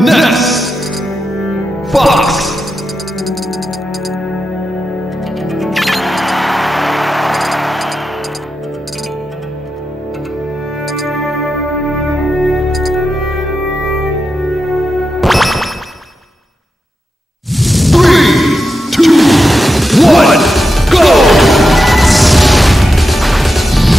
Ness! Fox!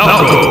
Falco. Falco.